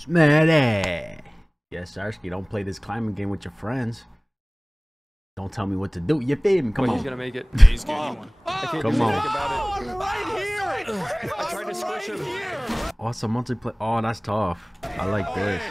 Smitty. Yes, Sarsky, don't play this climbing game with your friends. Don't tell me what to do. You feel me? Come But on. he's gonna make it. He's good. I can't Come do on. anything about it. I'm right here. I tried to squish him. Awesome multiplayer. Oh, that's tough. I like oh, this.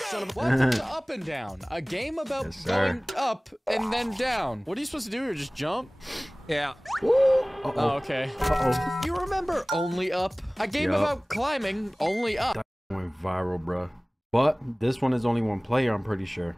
Son of a- Welcome to Up and Down, a game about Yes, going up and then down. What are you supposed to do here? Just jump? Yeah. Oh, Uh-oh. okay. Uh-oh. You remember Only Up? A game Yup. about climbing, only up. Went viral, bruh. But this one is only one player, I'm pretty sure.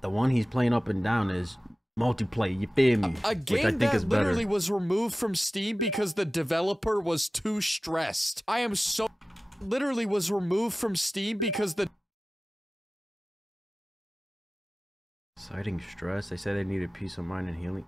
The one he's playing up and down is multiplayer. You feel me? A Which I game think is that better. literally was removed from Steam because the developer was too stressed. I am so literally was removed from Steam because the Citing stress. They said they needed peace of mind and healing.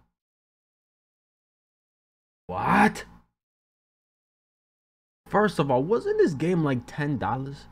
What? First of all, wasn't this game like ten dollars?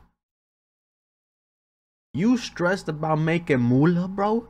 You stressed about making moolah, bro?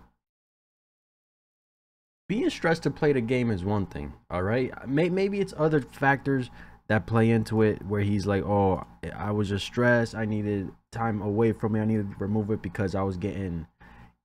Being stressed to play the game is one thing, all right. Maybe it's other factors that play into it, where he's like, "Oh, I was just stressed. I needed time away from it. I needed to remove it because I was getting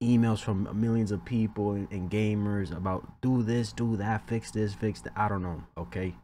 emails from millions of people and gamers about do this, do that, fix this, fix that. I don't know. Okay.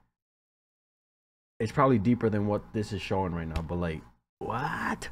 It's probably deeper than what this is showing right now, but like, what?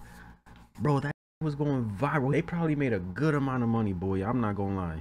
Bro, that was going viral. They probably made a good amount of money, boy. I'm not gonna lie.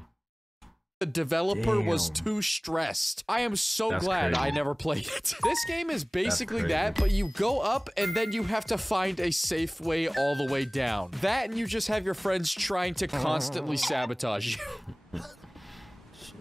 the developer was too stressed. I am so That's glad I never played it. This game is basically that, but you go up and then you have to find a safe way all the way down. That and you just have your friends trying to constantly sabotage you.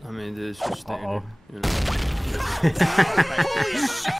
I mean, it's just standard. Uh-oh. You know?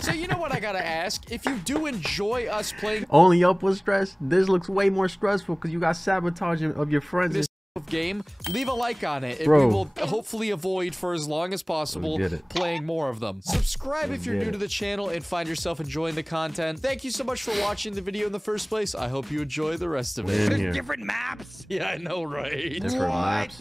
So you know what I gotta ask? If you do enjoy us playing Only up was stress. This looks way more stressful because you got sabotaging of your friends. This of game, leave a like on it, and Bro. we will hopefully avoid for as long as possible playing more of them. Subscribe if you're new it. to the channel and find yourself enjoying the content. Thank you so much for watching the video in the first place. I hope you enjoy the rest of it. in here. Different maps. Yeah, I know, right? Different maps.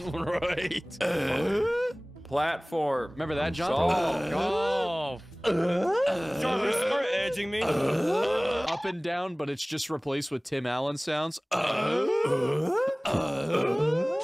Right. Platform. Remember that, John? Oh, Oh. John, you start edging me. Up and down, but it's just replaced with Tim Allen sounds.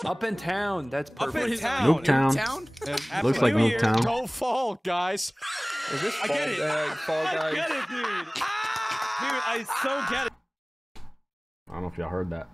Up in town. That's Up perfect. in town. Nuketown. Town? Happy Looks like New Year. Nuketown. Don't fall, guys. Is this I get it. uh, Fall I Guys? get it, dude. Dude, I so get it. I don't know if y'all heard that.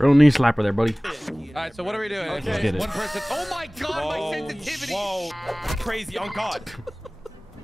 Real knee slapper there, buddy. All right, so what are we doing? Okay. Let's get it. One person. Oh my god, my Whoa, sensitivity. whoa, crazy on God.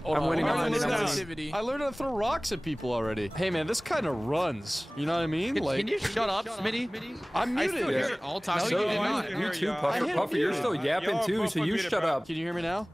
Hold I'm on, winning on on, this hold on. one. sensitivity. I learned how to throw rocks at people already. Hey man, this kind of runs. You know what I mean? Can, like, can you shut up, Smitty? I'm I muted. still hear it. All talk. So No, you you, did not. you too, Puffer. Puffer, you're still yapping Yo, too, Puffer so you shut up. Can you hear me now?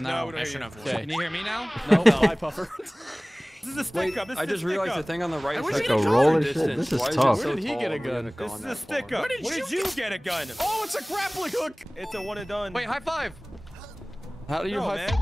No, No, I shut up. Okay. Can you hear me now? No, bye, Puffer. This is a stick Wait, up. This I is just realized up. the thing on the right I is like a roll and shit. distance. This is Why tough. Where did he get a gun? This is a stick up. Where did Where you did you get a gun? Oh, it's a grappling hook. It's a one and done. Wait, high five. How do you no, high man.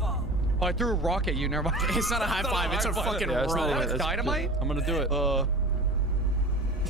Oh, I threw a rock at you. Never mind. It's not a high five. It's a fucking Yeah, it's not rock. even- That's it's dynamite. I'm gonna do it. Uh.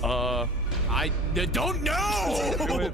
Uh. I don't know.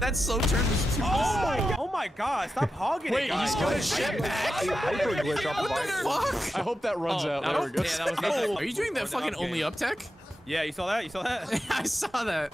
that slow turn was too. Oh my god. Oh my god. Stop hogging Wait, it, guys. he's got a shit Hyper glitch off the bike. I hope that runs Oh, out. that There was- we go. yeah, that was not- Are you doing that Or the fucking up only up tech? Yeah, you saw that? You saw that? I saw that.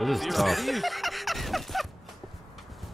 This is tough.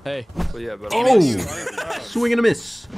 Hey, But yeah, but Oh! Swing and a miss.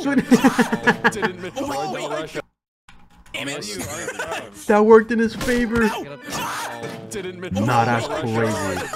Swing and a miss. didn't miss. Why'd you rush up? that worked in his favor. Get. Oh. Didn't miss. Nah, oh that's crazy. You're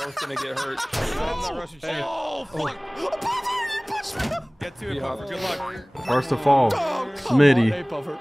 both gonna get hurt. I'm not rushing shit. Oh fuck! Oh. Get to it, Puffer. Good luck. First of all, oh, Hey, Smitty. Puffer.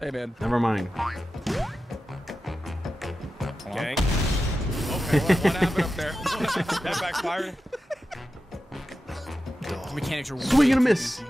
Hey man. Never mind. Gang. Okay, what, what happened up there? That backfired. Mechanics are Swing and a miss.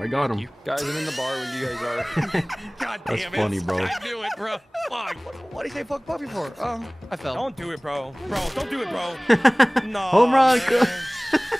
I got him. Guys, I'm in the bar when you guys are. God That's damn funny, it. bro. I knew it, bro. Fuck. What do you say fuck Puffy for? Oh, I fell. Don't do it, bro. Bro, don't do it, bro. No. Home run. man.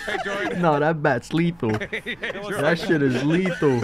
Hey, Jordan. No, that bat's lethal. That shit is lethal.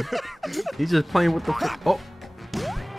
He's just playing with the. F- oh.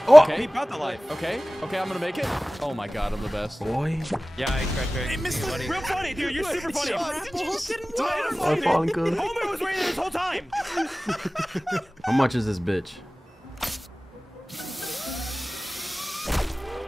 Oh, Okay. He brought the life. Okay. Okay, I'm gonna make it. Oh my god, I'm the best. boy. Yeah, I crashed right. missed Real funny, dude. You're super funny. I'm falling good. Homer was waiting this whole time. How much is this bitch?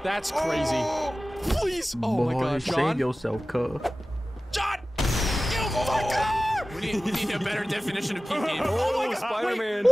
That's crazy. Oh, please. Oh my Boy, god, save John. yourself, cuz. John! You fucker! We need, we need a better definition of peeking. Oh, Spider-Man.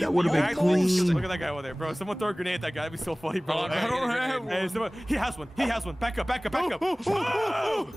That would've You been actually- clean. Look at that guy over there, bro. Someone throw a grenade at that guy. That'd be so funny, bro. Oh, I don't have Hey, someone, he has one. He has one. Back up, back up, back up. Oh, oh, oh,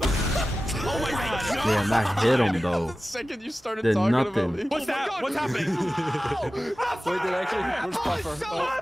oh my god. Damn, that hit him though. The second you started Did talking nothing. about me. What's that? What's happening? Wait, did I actually? Where's Puffer? Oh,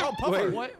oh Puffer, Wait. what?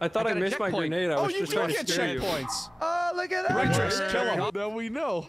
I thought I I, missed my checkpoint. grenade. I Oh, was you just do trying to get scare you. checkpoints. Oh, look at that. Rectrix, kill him. Now we know.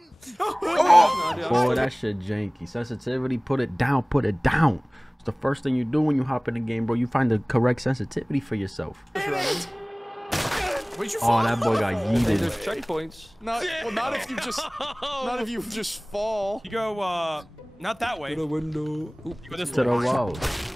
Boy, that shit janky. Sensitivity, put it down, put it down. It's the first thing you do when you hop in the game, bro. You find the correct sensitivity for yourself. Where'd you Oh, fall? that boy got yeeted. There's checkpoints. Not, well, not if you just, not if you just fall. You go, uh, not that way. You window. go this To the way.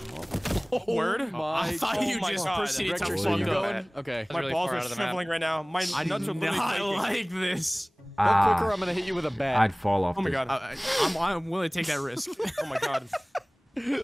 Wall. Word? My I thought Oh you just God. proceeded to Rectrix, Where are you you fuck up. Okay. My really balls are out of the map. shriveling right now. My I nuts are literally not shaking. like this. Go quicker, Ah, I'm gonna hit you with a bat. I'd fall off. Oh my this. god. I, I'm, I'm willing to take that risk. Oh my god.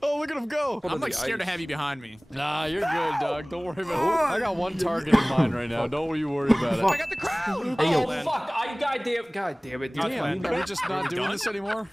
Oh, look at him go. I'm like the scared to have you behind me. Nah, you're good, dog. Don't worry about it. I got one target in mind right now. Don't you worry about it. I got the crown. Hey. Oh fuck! I goddamn. God damn it. dude. Damn, are we just not doing this anymore?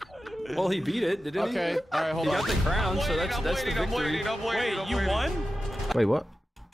Well, he beat it, didn't he? Okay. All right, hold He on. got the crown, so that's that's the victory. Wait, you won? Wait, what?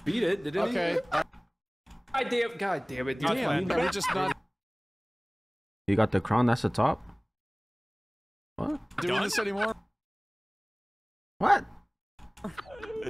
Beat it, didn't he? Okay. God damn. God damn it. dude. Damn, are we just not You got the crown? That's the top. What? doing this anymore? What?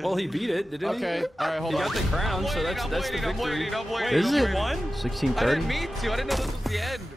Well, he beat it, didn't he? Okay. All right, hold He on. got the crown, so that's that's the victory. Wait, Is you it? won? 1630? to. I didn't know this was the end.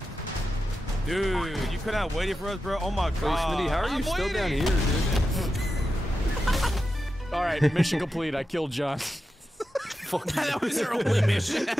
Dude, you could have waited for us, bro. Oh my Wait, god. Smitty, how are you still down here, dude? All right, mission complete. I killed John. that was your only mission.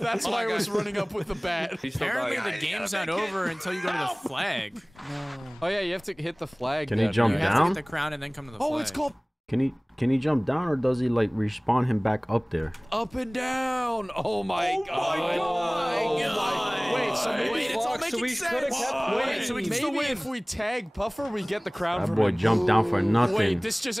That's oh why I was running up with the bat. Apparently, dying. the game's not over until you go to the flag. No. Oh yeah, you have to hit the flag. Can he down jump here. You have to Down? get the crown and then come to the Oh, flag. it's called Can he can he jump down or does he like respawn him back up there? up and down. Oh my oh god. God. Oh my- Wait, so maybe, Wait, it's all Fuck, so making we sense. wait, so we can still maybe win. if we tag Puffer, we get the crown That from boy him. jumped down for nothing. Wait, this just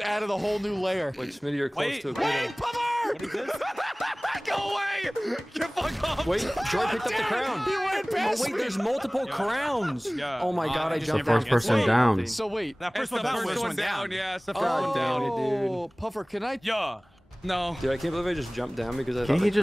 added a whole new layer. Wait, Smitty, you're close Wait, to a Wait, quitting. Puffer! Go away! Get fuck off! Wait, Joy picked up the crown. He went Oh wait, there's multiple crowns. Yeah. Oh my Uh, god, I I just jumped the first down. person Wait. down. So wait. That first It's one down first one down. Yeah, it's the first one down. it, dude. Oh, Puffer, can I? Yeah. No. Dude, I can't believe I just jumped down because I Can thought he the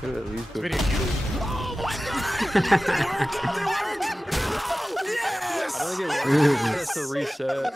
just crown minute was drop? over. I'm so sad. I could have at least been. Oh I don't think it works. That's the reset.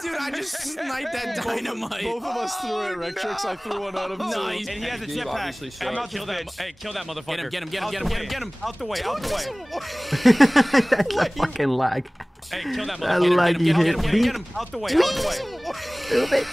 Dude, I just sniped that dynamite. Both of us threw it. Rectrix, I threw one at him too. Nice. And he has a jetpack. I'm out Kill that. bitch. Hey, kill that motherfucker. Get him, get him, get him, get him, get him, get him. Out the way, out the way. That's a fucking lag. Hey, kill that That motherfucker. laggy Get him, get him, get him. Out the way, out the way. Stupid.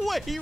Wait.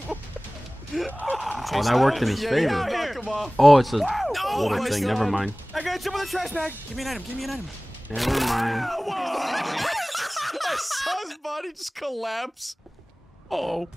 Oh, that worked in his Yeah, favor. yeah, knock him off. Oh, it's a No, little I thing. still- Never mind. I gotta jump in the trash bag. Give me an item, give me an item. Never mind. I saw his body just collapse. Oh.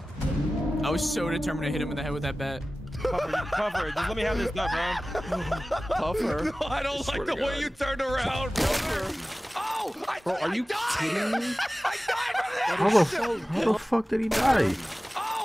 I was so determined to hit him in the head with that bat. Cover, cover. Just let me have this stuff, bro. Puffer. I don't swear like to the way you turned around. Puffer. Oh, I Bro, are you kidding me? I died from How the, how the fuck did he die?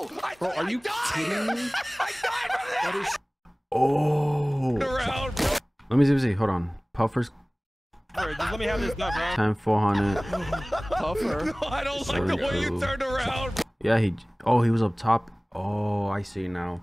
Oh, I Bro, are you kidding me? I died from this. Oh. Around. Let me see. Let me see. Hold on. Puffers Cover, Just let me have this stuff, bro. 10 400. Puffer. No, I don't like the way you turned around. Yeah, he. Oh, he was up top. Oh, I see now.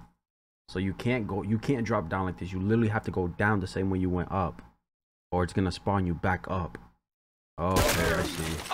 So you can't go. You can't drop down like this. You literally have to go down the same way you went up, or it's gonna spawn you back up. Okay, I see.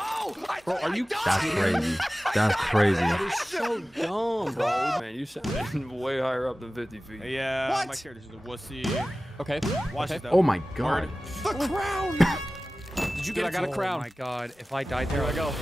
Oh, I Bro, are you That's crazy. That's crazy. That is so dumb, bro. Man, you sounded way higher up than 50 feet. Yeah, What? my character's a wussy. Okay. Watch okay. it though. Oh my god. The crown. Did you Dude, get I got a it? crown. Oh my god, if I died there, Here I go.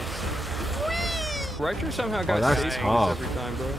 Rector somehow got oh, that's safe tough. every time, bro.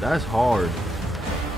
That's hard.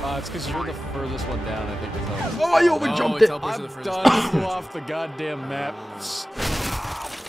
Uh, it's because you're the furthest one down, I think. Is all. Oh, you Oh, overjumped it it. teleports to the I'm done. Flew off the goddamn map.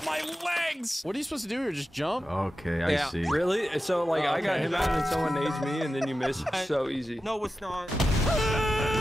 My legs. What are you supposed to do here? Just jump? Okay, I yeah, see. really? So, like, I got Okay. him out and someone nades me and then you miss. It's so easy. No, it's not.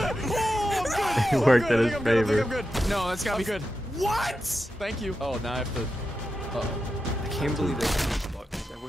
Oh, good. It worked in his I think I'm good. I favor. think I'm good. No, that's gotta I'm be good. What? Thank you. Oh, now I have to. Uh oh. I can't believe that.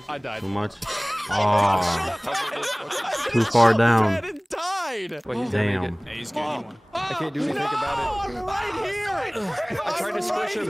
I died. Too much. Oh, too far down. Dead and died. Wait, he's gonna make it. Damn. Hey, he's good. He won. I can't do anything about it. I'm right here. I tried to squish him.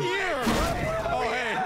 Oh, hey.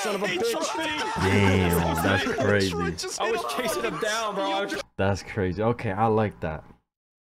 Son of a bitch. Damn, that's crazy. I was chasing him down, bro. That's crazy. Okay, I like that.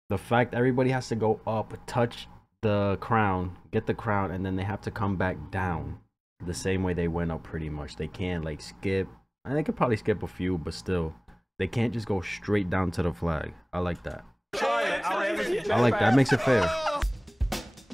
The fact everybody has to go up, touch the crown, get the crown, and then they have to come back down the same way they went up pretty much. They can't like skip. And they could probably skip a few, but still. They can't just go straight down to the flag. I like that. I like that. Makes it fair. Oh.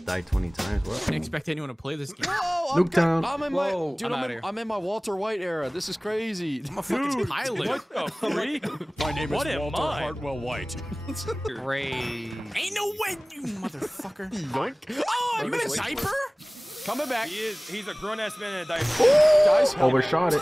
Die 20 times. What? Didn't expect anyone to play this game. Whoa, I'm, Nuketown. I'm in my Whoa. dude. I'm I'm, in. I'm in my Walter White era. This is crazy. I'm a fucking pilot. What the freak? My name What is Walter I? Hartwell White. Great. Ain't no way, you motherfucker. Yoink. Oh, you in a Wait. diaper? Coming back, He is. He's a grown ass man in a diaper. guys. Overshot it.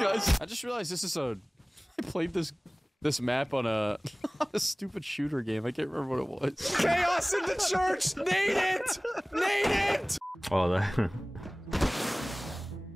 guys. I just realized this is a. I played this this map on a, a stupid shooter game. I can't remember what it was. Chaos in the church. Nade it. Nade it. Oh, that.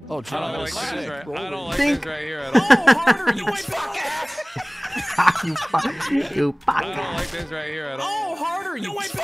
Oh, I John, don't that's like this sick. right, I don't like Think. this right here at oh, all. Oh, harder, you ain't fucking you fuck. You I don't like this right here at all. Oh, harder, you ain't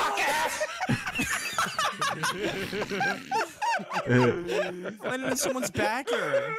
Landing in someone's back or?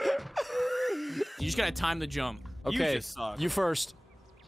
You just gotta time the jump. Okay, just suck. you first.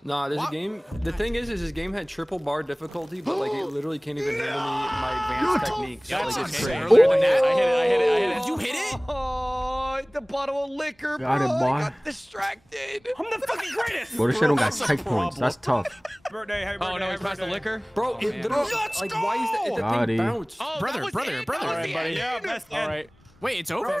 Nah, this game. The thing is, is this game had triple bar difficulty, but like it literally can't even handle me my advanced techniques. That's like, it's crazy. Earlier than that, I hit it. I hit it. I hit it. Did you hit it? Oh, the bottle of liquor, Got it, boy. distracted. I'm the fucking greatest. Border State don't got That's a checkpoints. That's tough. Birthday, happy Oh no, he's happy past the liquor. Bro, oh, it man. literally, like, why is that? The Got thing him. bounced. Oh, brother, brother, brother. All right, buddy. Yeah, best All end. right, Wait, it's over.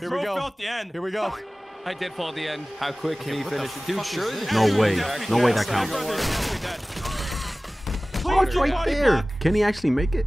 Here we go. felt the end. here we go. I did fall at the end. How quick can he finish it? Dude, sure. No way. No way that counts. definitely dead. Oh, it's right there. Can he actually make it?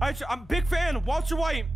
I, I'm a big fan. Walter White.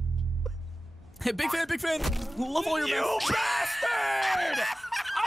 Hey, big fan, big fan. Love all your You bastard!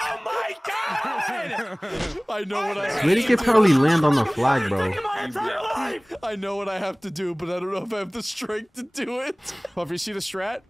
Oh my god! I know what I. Smitty could probably land on the flag, bro. my entire life! I know what I have to do, but I don't know if I have the strength to do it. Well, Puff, you see the strat?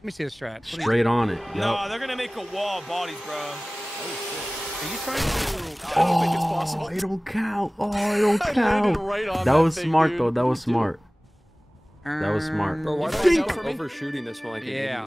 Let me see the strat. What Straight on it. No, they're gonna make a wall of bodies, bro. Are you trying to? Oh, I don't think it's possible. Oh, it don't count. Oh, it don't count. right That that was thing, smart dude. though. That was smart. That was smart. Bro, why You do I find for overshooting this one like an Yeah.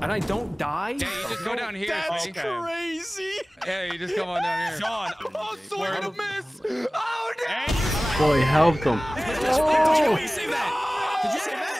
And I don't die? Yeah, you just go down here. That's Okay. crazy. Yeah, you just come on down here. John. Oh, swing and a miss. Oh no. And oh. you Boy, helped him. Oh, you save that. Did you save that?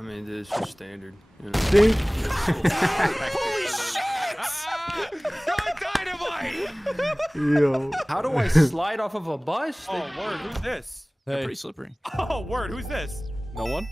I mean, it's just standard. You know? Think. Yo. How do I slide off of a bus? Oh, word. Who's this? Hey, Pretty slippery. Oh, word. Who's this? no one.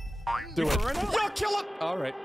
Do it. For? Yo, kill him. All right.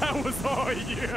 That was all you.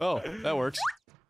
Oh, that works.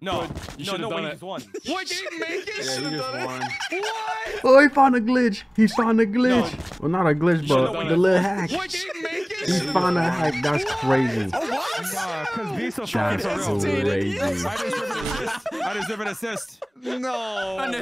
No, You no, should've no. done When he it. just won. What? He didn't make it. Yeah, Should've just won. What? Oh, he found a glitch. He found a glitch. Well, not a glitch, but done the it. little hack. What? He didn't make it. He found a hack. That's crazy. What? Cause be so That's fucking for crazy. I deserve an assist. I deserve an assist. No.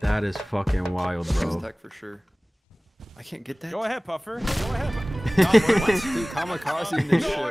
That is fucking wild, bro. Tech for sure. I can't get that. Go ahead, Puffer. Go ahead. Dude, kamikaze in this shit.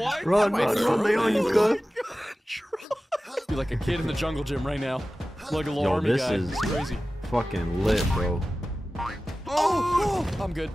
What the- Run, run, run. They on you, oh cuz. Be like a kid in the jungle gym right now. Like a little Yo, army this guy. is- It's crazy. Fucking lit, bro. Oh, I'm good.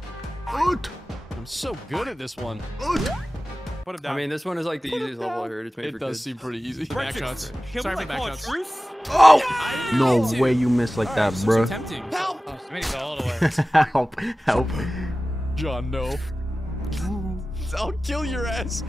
I'm so good at this one. Put him down. I mean, this one is like the easiest level I heard. It's made It for does kids. seem pretty easy. Backshots. Can Sorry we for like call back a shots. truce? Oh! No way you missed like that, So bro. tempting. Help! Oh, Smitty's all the way. help, help. John, no. I'll kill your ass.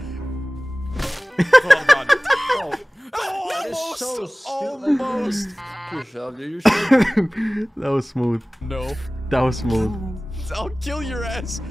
Oh, God. Almost. so almost. Yourself, dude. You're so that was smooth. No. That was smooth. I'll kill your ass.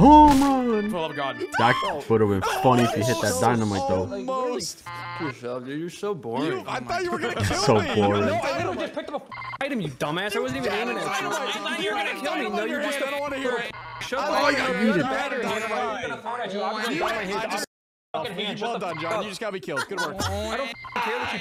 Home run! For the love of God. That would have been funny if you hit that dynamite though. Almost. yourself, dude. You're so boring. You, I thought you were gonna kill So me. boring. No, I literally just picked up a f- item, you dumbass. I wasn't even aiming at you. I thought you were gonna kill me. No, you're just I don't want to hear it. Shut Oh, up. you You're muted. a battery. I'm gonna throw it at you. I'm gonna throw my just- Well done, John. You just gotta be killed. Good work. I don't care that you.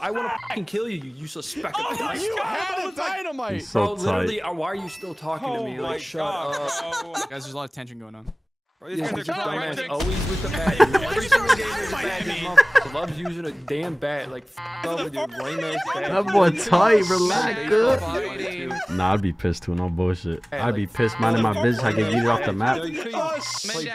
I want to fucking kill you, you useless speck of dust. You God, had a was like- dynamite. He's Bro, so literally, uh, why are you still talking to Oh me? Like, shut God, up. bro. Guys, there's a lot of tension going on. Bro, these Yeah, guys are dumbass. dumbass. Always with the bad. Every single game there's a bad. loves using a damn bat. Like, f up with your lame ass bat. That boy tight, relax, Baseball good. Nah, I'd be pissed too. No bullshit. I'd be pissed minding my business. I get yeeted off the map. Yo, you couldn't Oh, play shit.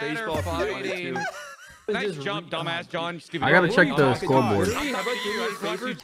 baseball if you wanted Fighting. to. Nice Just jump, dumbass oh, John. Just give I gotta check the oh, are you talking scoreboard. about? How? I Fucker?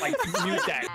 Like, mute that.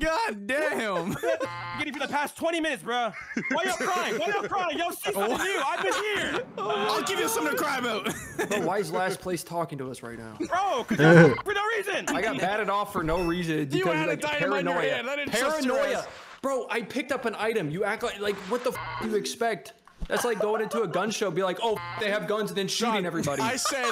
God damn. Getting for the past 20 minutes, bro. Why y'all crying? Why y'all crying? Yo, see something new. I've been here. I'll give you something to cry about. Bro, why is last place talking to us right now? Bro, for no reason. I got batted off for no reason because had a like dynamite in your paranoia. hand. I didn't trust your paranoia. Bro, I picked up an item. You act like like what the f- do you expect? That's like going into a gun show, be like, oh, they have guns, and then shooting everybody. I said,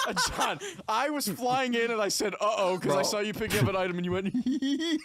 uh, John, I was flying in and I said, uh oh, because I saw you picking up an item and you went,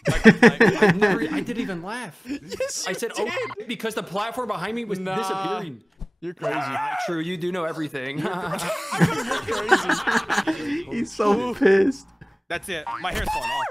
I never, I didn't even laugh. yes, I you said, oh, did. because the platform behind me was Nah. disappearing. You're crazy. True, you do know everything. You're crazy. He's so pissed. That's it. My hair's falling off.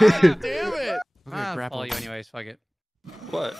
God damn it. I'm going to follow you anyways. Fuck it. what?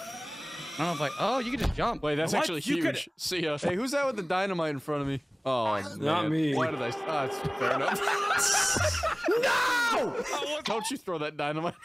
I don't know like. Oh, you can just jump. Wait, that's What? actually You could- huge. See ya. Hey, who's that with the dynamite in front of me? Oh, man. me. Why did I? Oh, it's fair enough. no! Oh, don't you throw that dynamite.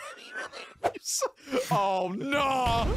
Oh, no!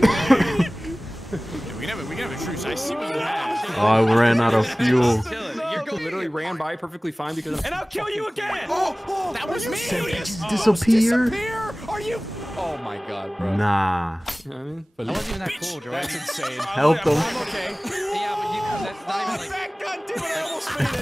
we can have a, we can have a truce. I see what you have. Oh, I ran out of fuel. Chill. You're literally ran by perfectly fine because of And I'll kill you again. Oh, oh That was me. Disappear? Oh, disappear? Are you? Oh my god, bro. Nah. You know what I mean? That wasn't even that cool, Jordan. That's insane. Help oh, I'm. I'm okay. Yeah, but you, that's not Oh, even like. fuck, god damn it, I almost made it.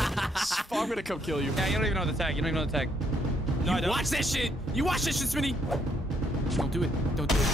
I'm gonna come kill you. Yeah, you don't even know the tag. You don't even know the tag. No, I don't. Watch that shit. You watch that shit, Smitty. Don't do it. Don't do it.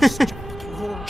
You're such a fucking whore.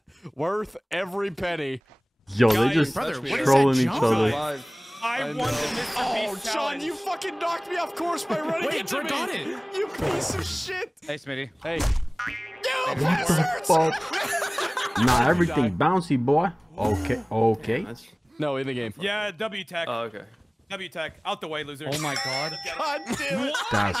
Worth every penny. Yo, they just brother, what is that trolling each other. Five. I I won the. Mr. Oh, Beast John, challenge. you fucking knocked me off course by running Wait, into Jordan me. got it. You piece of shit. Hey, Smitty. Hey. You bastards! Fuck. Nah, everything bouncy, boy. Okay, okay. That's. No, in the game. Yeah, W Tech. Oh, okay. W Tech. Out the way, loser. Oh my god. God damn it. That's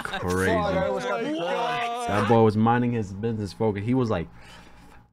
crazy. Oh. That boy was minding his business focus. He was like,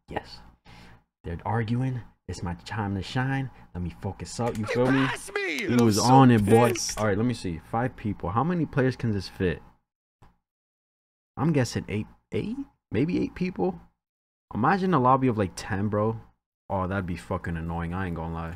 yes, they're arguing. It's my time to shine. Let me focus up. You feel me? He was so on it, boy. pissed. All right, let me see. Five people. How many players can this fit? I'm guessing eight, eight, maybe eight people. Imagine a lobby of like ten, bro. Oh, that'd be fucking annoying. I ain't gonna lie.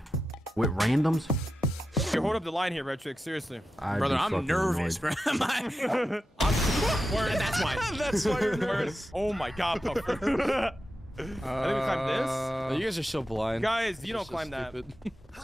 With randoms, You hold up the line here, Red Trick. Seriously. I'd Brother, I'm fucking nervous, annoyed. bro. My- I'm, that's why. That's why you're nervous. Oh my God, Puffer. I think we climb this. Oh, you guys are so blind. Guys, you You're don't so climb that.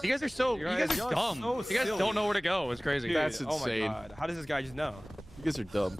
You guys are so. You guys y'all are dumb. so You guys silly. don't know where to go. It's crazy. Dude, That's Oh my insane. God. How does this guy just know? You guys are dumb.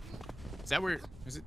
Is that where? Is it?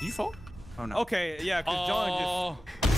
Did you fall? Oh no. Okay, yeah, because John oh. oh.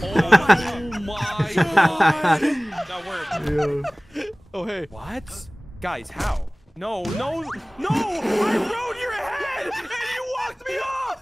Oh my god. that worked. Oh, hey. What? Guys, how? No, no, no! I rode your head and you walked me off!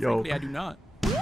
Yo. Frankly, I do not.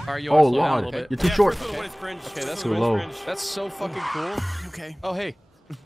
Are you? Oh slow lord, little you're too yeah, short. first one is cringe. Okay, that's too one low. cringe. That's so fucking cool. Okay. Oh, hey.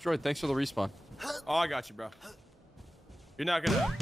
Droid, thanks for the respawn. Oh, I got you, bro. You're not gonna.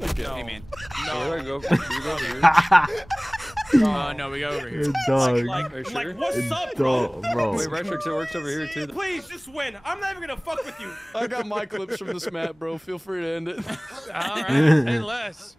No. Hey, man. Oh, there you go. You go over here. Oh no, we go over here. Good dog. Like, Are you like, sure? what's up, bro? Dog, bro. Wait, Retrix, it works over here too. Please, just win. I'm not even gonna fuck with you. I got my clips from this map, bro. Feel free to end it. All right. Unless.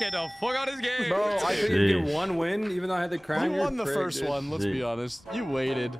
Get the fuck out of this game. Bro, I couldn't even get one win, even though I had the crown. You're won the prick, first dude. one? Let's be honest. You waited.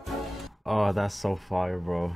Oh, that's so fire, bro.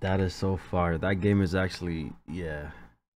That is so fire. That game is actually, yeah,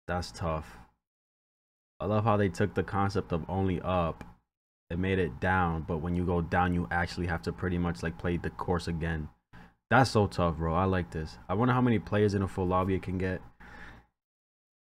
that's tough. I love how they took the concept of only up and made it down, but when you go down, you actually have to pretty much like play the course again. That's so tough, bro. I like this. I wonder how many players in a full lobby it can get.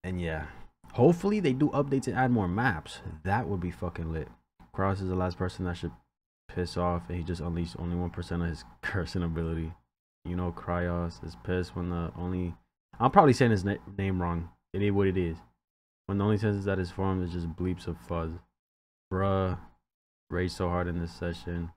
And yeah, hopefully they do updates and add more maps. That would be fucking lit. Kryoz is the last person that should piss off, and he just unleashed only one percent of his cursing ability. You know, Kryoz is pissed when the only. I'm probably saying his na- name wrong. It is what it is. When the only senses that is formed is just bleeps of fuzz. Bruh, rage so hard in this session.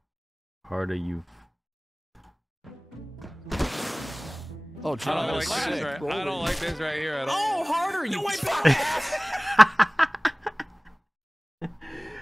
Harder you. Oh, John, I don't that like was this sick. right. I don't like this right here at oh, all. Oh, harder, you.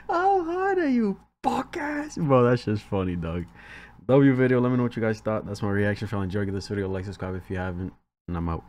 How hard are you, fuck ass? Bro, that's just funny, dog. Love your video. Let me know what you guys thought. That's my reaction. If y'all enjoyed this video, like, subscribe if you haven't. And I'm out.